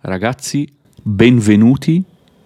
Ragazzi, benvenuti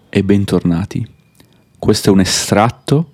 e bentornati. Questo è un estratto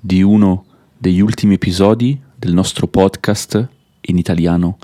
di uno degli ultimi episodi del nostro podcast in italiano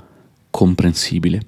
comprensibile.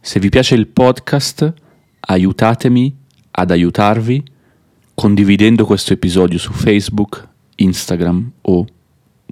Se vi piace il podcast, aiutatemi ad aiutarvi condividendo questo episodio su Facebook, Instagram o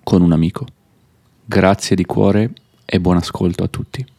con un amico. Grazie di cuore e buon ascolto a tutti.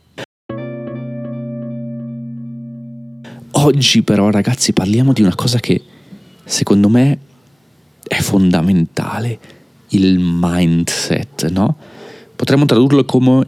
Oggi però ragazzi parliamo di una cosa che secondo me è fondamentale, il mindset, no? Potremmo tradurlo come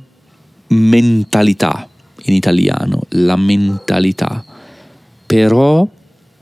mentalità in italiano, la mentalità. Però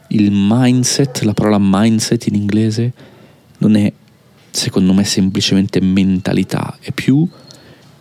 il mindset, la parola mindset in inglese, non è secondo me semplicemente mentalità, è più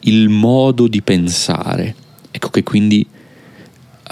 il modo di pensare. Ecco che quindi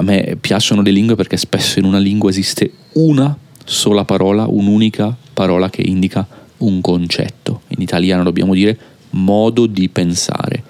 a me piacciono le lingue perché spesso in una lingua esiste una sola parola, un'unica parola che indica un concetto. In italiano dobbiamo dire modo di pensare.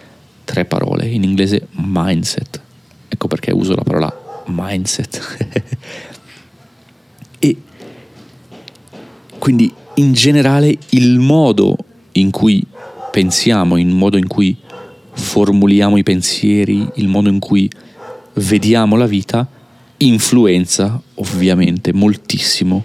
Tre parole, in inglese mindset. Ecco perché uso la parola mindset. e quindi in generale il modo in cui pensiamo, il modo in cui formuliamo i pensieri, il modo in cui vediamo la vita, influenza ovviamente moltissimo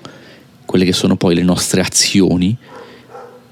quelle che sono poi le nostre azioni,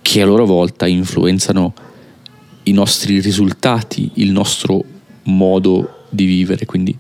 che a loro volta influenzano i nostri risultati, il nostro modo di vivere. Quindi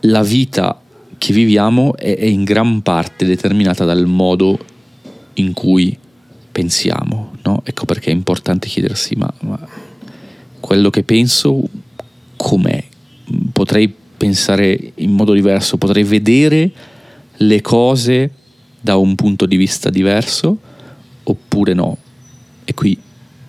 la vita che viviamo è, è in gran parte determinata dal modo in cui pensiamo. No? Ecco perché è importante chiedersi, ma, ma quello che penso com'è? Potrei pensare in modo diverso, potrei vedere le cose da un punto di vista diverso oppure no? E qui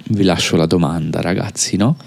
vi lascio la domanda, ragazzi, no?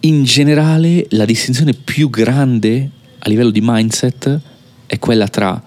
In generale la distinzione più grande a livello di mindset è quella tra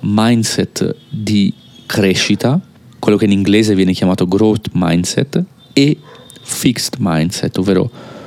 mindset di crescita, quello che in inglese viene chiamato growth mindset, e fixed mindset, ovvero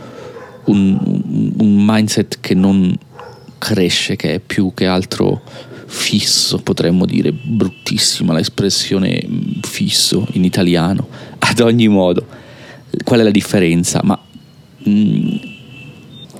un, un mindset che non cresce, che è più che altro fisso, potremmo dire, bruttissima l'espressione fisso in italiano, ad ogni modo. Qual è la differenza? Ma mh, mm,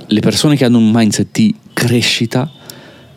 le persone che hanno un mindset di crescita,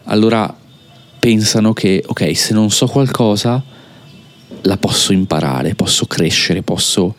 allora pensano che, ok, se non so qualcosa, la posso imparare, posso crescere, posso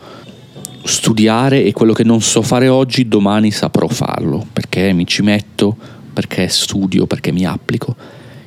studiare e quello che non so fare oggi, domani saprò farlo, perché mi ci metto, perché studio, perché mi applico.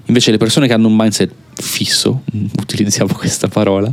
Invece le persone che hanno un mindset fisso, utilizziamo questa parola,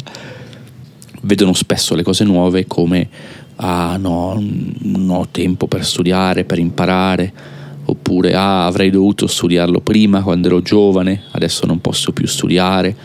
vedono spesso le cose nuove come ah no, non ho tempo per studiare, per imparare, oppure ah avrei dovuto studiarlo prima quando ero giovane, adesso non posso più studiare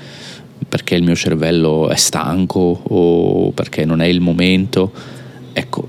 perché il mio cervello è stanco o perché non è il momento. Ecco,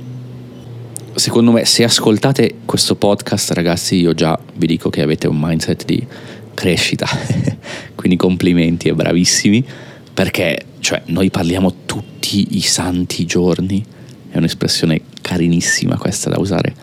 secondo me se ascoltate questo podcast ragazzi io già vi dico che avete un mindset di crescita, quindi complimenti e bravissimi. Perché cioè, noi parliamo tutti i santi giorni, è un'espressione carinissima questa da usare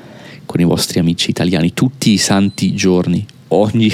con i vostri amici italiani, tutti i santi giorni, ogni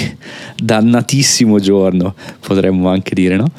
dannatissimo giorno potremmo anche dire, no?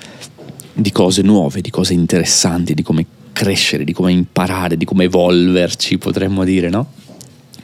Di cose nuove, di cose interessanti, di come crescere, di come imparare, di come evolverci, potremmo dire, no?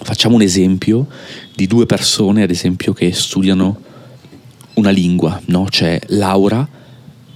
Facciamo un esempio di due persone, ad esempio, che studiano una lingua, no? C'è Laura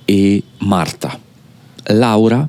e Marta. Laura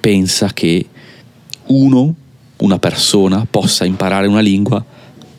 pensa che uno, una persona, possa imparare una lingua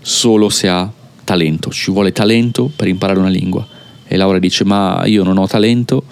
solo se ha talento, ci vuole talento per imparare una lingua. E Laura dice ma io non ho talento,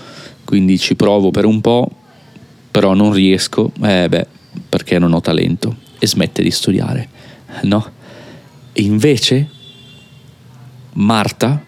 quindi ci provo per un po', però non riesco, eh beh, perché non ho talento e smette di studiare, no? E invece Marta,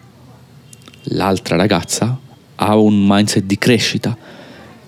l'altra ragazza, ha un mindset di crescita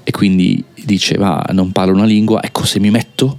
e quindi dice ma non parlo una lingua, ecco se mi metto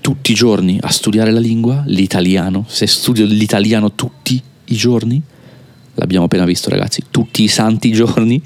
tutti i giorni a studiare la lingua, l'italiano, se studio l'italiano tutti i giorni, l'abbiamo appena visto ragazzi, tutti i santi giorni,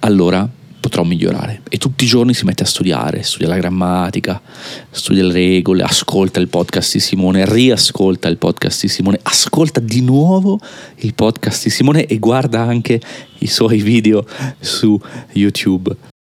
allora potrò migliorare. E tutti i giorni si mette a studiare, studia la grammatica, studia le regole, ascolta il podcast di Simone, riascolta il podcast di Simone, ascolta di nuovo il podcast di Simone e guarda anche i suoi video su YouTube.